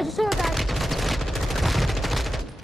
I just saw a guy.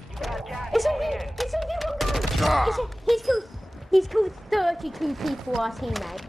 You got It's on moving you! in. It's on you, one guy! He's, he's killed. He's killed 32 people, our teammate.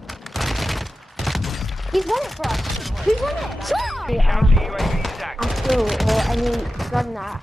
He's won it for us. Who's won it? Sorry! Counter I active. feel or any gun that.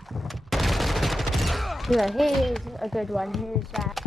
Yeah, here's a good one. Here's that.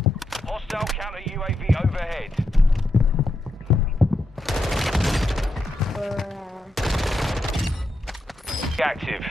Hostile counter UAV overhead. Uh, Active.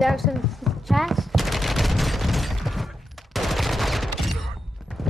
There's some chests.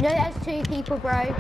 No, there's two people, bro.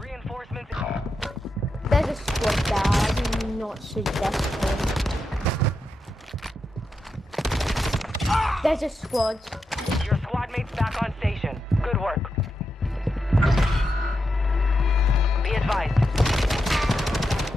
Reinforcements. There's a squad there. I do not suggest There's a squad. Your squad mates back on station. Good work. Be advised.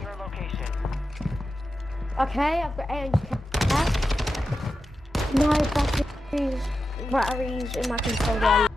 Your location. Okay, I've got aims No batteries, batteries in my controller.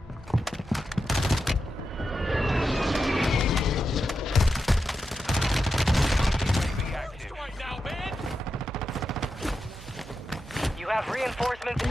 You have reinforcements.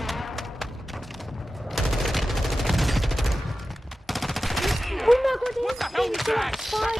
Oh my god, he's into that side.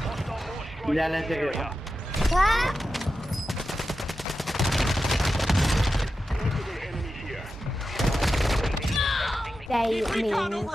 Hostile more destroyed Mira in la the secreta. area. Ah! They mean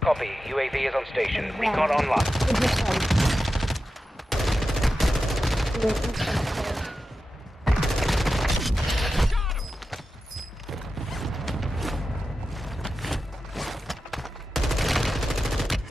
Copy. UAV is on station. Recon online. in this one.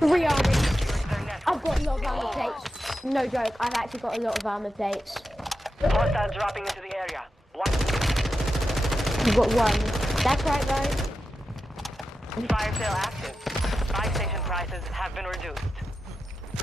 Three armor. I've got a lot of armor plates. No joke, I've actually got a lot of armor plates. Hostile dropping into the area. One You've got one. That's right, guys. fire sale active. Buy station prices have been reduced.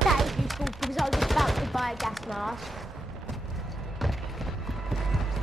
That is useful because I was just about to buy a gas mask.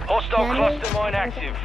Hostile cluster mine active.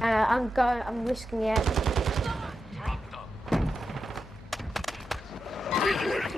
Uh, I'm going. I'm risking it.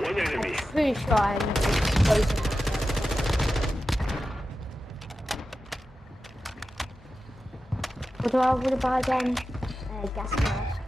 One enemy. Pretty sure I'm. What do I want to buy again? Uh, gas mask.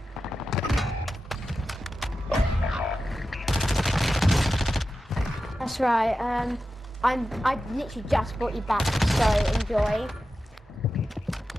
That's right. Um, I'm. I literally just brought you back, so enjoy.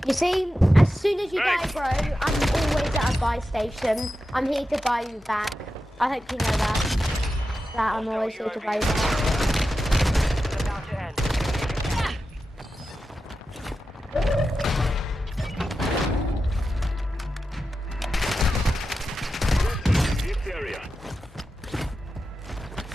You see, as soon as you die, bro, I'm always at a buy station. I'm here to buy you back. I hope you know that. That I'm always here to buy you back. It's about to end. This area.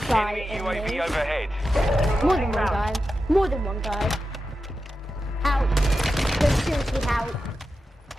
Right, Enemy enemy. UAV overhead. More than one guy. More than one guy. Out. Seriously, out.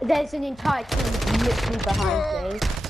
There's an entire team literally behind me.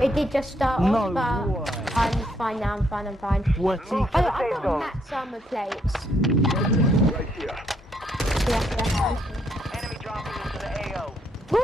It did just start No off, but way. I'm fine now. I'm fine. I'm fine. What he Oh, I've got max armor plates. Right here. Yeah, yeah. Enemy dropping into the AO. Woo!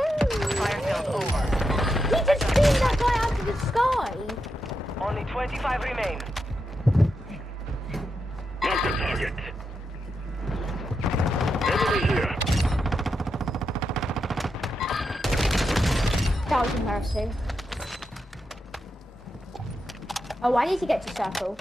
Fire over. He just threw that guy out of the sky. Only 25 remain. Mark the target. Enemy here. That was embarrassing. Oh, I need to get to circle.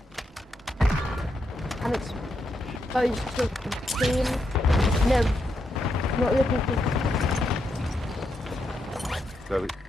I'm exposed to a team. No, not looking for.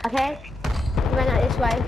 Okay, we went out this way.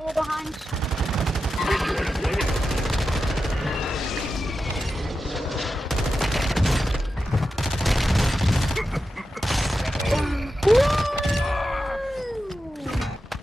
All behind. No!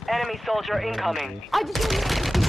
Enemy soldier incoming. I just want to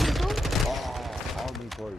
people. Oh, all me boys.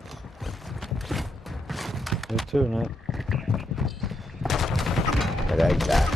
Me too, mate. I like that.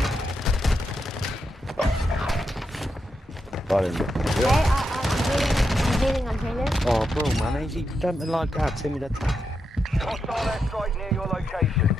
Got him. Okay, I, I'm doing healing, I'm healing. Oh, bro, man, easy jumping like that, timid attack. Hostile airstrike near your location.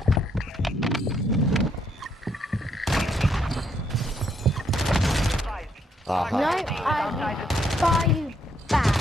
Ah, No, I buy you back.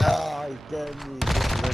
Oh, he's dead.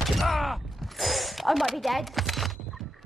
He's I might be dead.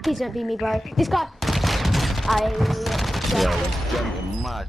Please don't be me, bro. This guy. I. Yeah, he's jumping mad.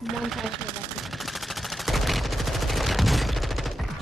One person left.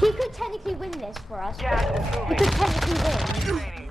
He could technically win this for us. Gas is He could technically win.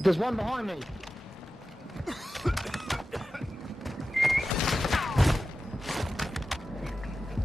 There's one behind me.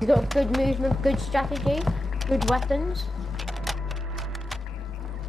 He's got good movement, good strategy, good weapons.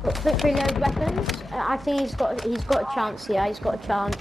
Got quick reload weapons. Uh, I think he's got he's got a chance here. He's got a chance.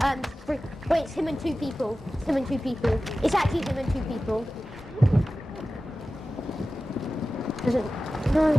Um, wait, it's him and two people. It's him and two people. It's actually him and two people. There's a no.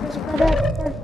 There's a guy there.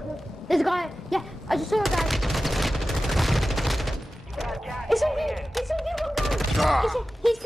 There's a guy. Yeah, I just saw a guy. You got gas It's only, in. it's only one guy. It's he's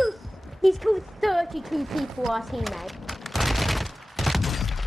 he's killed 32 people, our teammate.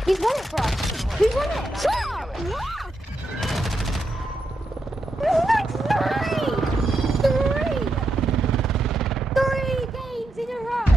He's won it for us. He's won it. Shut up. What? Three! Three! Three games in a row.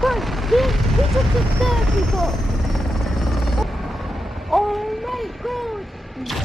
Bro, he, he took the 30 got. Oh my god.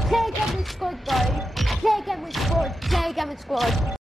Play again with squad, bro. Play again with squad. Play again with squad.